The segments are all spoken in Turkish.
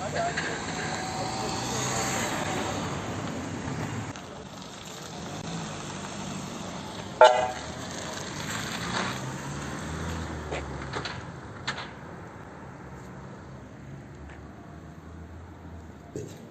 Hadi hadi.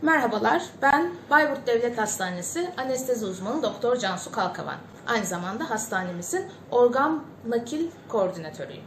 Merhabalar, ben Bayburt Devlet Hastanesi anestezi uzmanı Doktor Cansu Kalkavan. Aynı zamanda hastanemizin organ nakil koordinatörüyüm.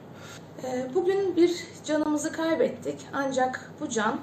Ee, Bugün bir canımızı kaybettik ancak bu can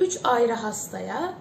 3 ayrı hastaya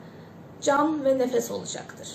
can ve nefes olacaktır.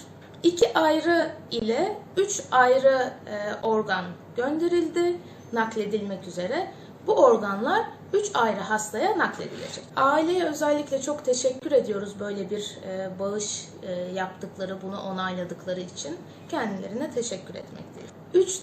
İki ayrı ile üç ayrı e, organ gönderildi, nakledilmek üzere. Bu organlar üç ayrı hastaya nakledilecek. Aileye özellikle çok teşekkür ediyoruz böyle bir e, bağış e, yaptıkları, bunu onayladıkları için. Kendilerine teşekkür etmekteyiz.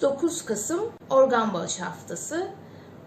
3-9 Kasım organ bağışı haftası.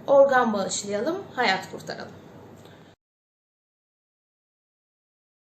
Organ bağışlayalım, hayat kurtaralım.